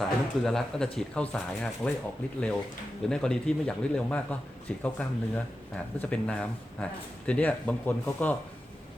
สายน้ำเกลือแล้วก็จะฉีดเข้าสายฮะเอาไว้ออกฤทธิ์เร็ว หรือในกรณีที่ไม่อยากฤทธิ์เร็วมากก็ฉีดเข้ากล้ามเนื้ออ่าก็จะเป็นน้ำอ่าทีเนี้ยบางคนเขาก็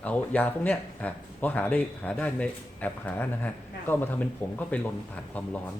เอายาพวกเนี้ยอะเพราะหาได้หาได้ในแอปหานะฮะค่ะก็เอามาทำเป็นผงก็ไปลนผ่านความร้อน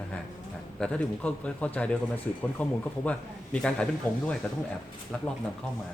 นะฮะอะแต่ถ้าที่ผมเข้าเข้าใจเดียวกันมาสืบค้นข้อมูลก็พบว่ามีการขายเป็นผงด้วย แต่ต้องแอบลักลอบนำเข้ามา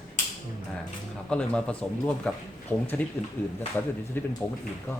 อ่าครับก็เลยมาผสมร่วมกับผงชนิดอื่นๆแต่สารชนิดที่เป็นผงอื่นๆก็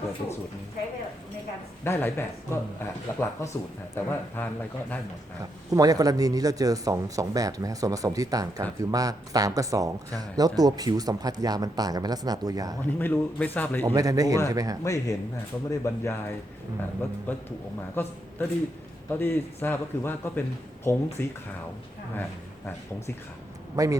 เกิดเป็นสูตรนี้ ใช้ในการได้หลายแบบก็อ่าหลักๆก็สูตรนะแต่ว่าทานอะไรก็ได้หมดนะ ครับคุณหมออย่างกรณีนี้เราเจอ2งสองแบบใช่ไหมฮะส่วนผสมที่ต่างกันครับคือมาก 3 กับ ใช่ 2 แล้วตัวผิวสัมผัสยามันต่างกันไหมลักษณะตัวยาวันนี้ไม่รู้ไม่ทราบเลยอ๋อไม่ทันได้เห็นใช่ไหมฮะไม่เห็นนะเขาไม่ได้บรรยายอืม อ่าวัตวัตถุออกมาก็เท่าที่เท่าที่ทราบก็คือว่าก็เป็นผงสีขาวอ่าอ่าผงสีขาว ไม่มี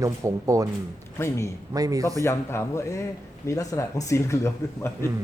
นมผงปน ไม่มีไม่มี ก็พยายามถามว่า เอ๊ะมีลักษณะของสีเหลืองด้วยไหมอืม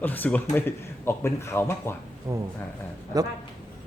ก็รู้สึกว่าไม่ออกเป็นขาวมากกว่าโอ้อ่าอ่า แล้ว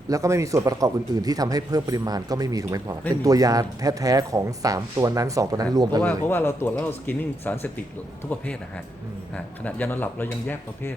แล้วก็ไม่มีส่วนประกอบอื่นๆ ที่ทำให้เพิ่มปริมาณก็ไม่มีถูกไหมหมอไม่มี เป็นตัวยาแท้ๆของ 3 ตัวนั้น 2 ตัวนั้นรวมเพกันราะเลว่ายเพราะว่าเราตรวจแล้วเราสกรีนนิ่งสารเสพติดทุกประเภทนะฮะ อืม อ่าขนาดยานอนหลับเรายังแยกประเภท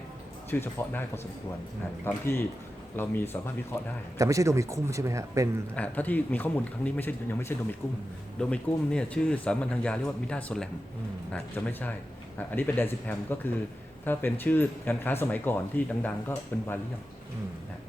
ชื่อเฉพาะได้พอสมควรอ่าอืมตามที่ เรามีสามารถวิเคราะห์ได้แต่ไม่ใช่โดมิคุ้มใช่ไหมฮะเป็นอ่าถ้าที่มีข้อมูลครั้งนี้ไม่ใช่ยังไม่ใช่โดมิกุ้มโดมิกุ้มเนี่ยชื่อสามัญทางยาเรียกว่ามิดาโซแลมอืมอะจะไม่ใช่อะอันนี้เป็นแดนซิแพมก็คือ ถ้าเป็นชื่อการค้าสมัยก่อนที่ดัง ๆ ก็เป็นวาเลียมอืม นะ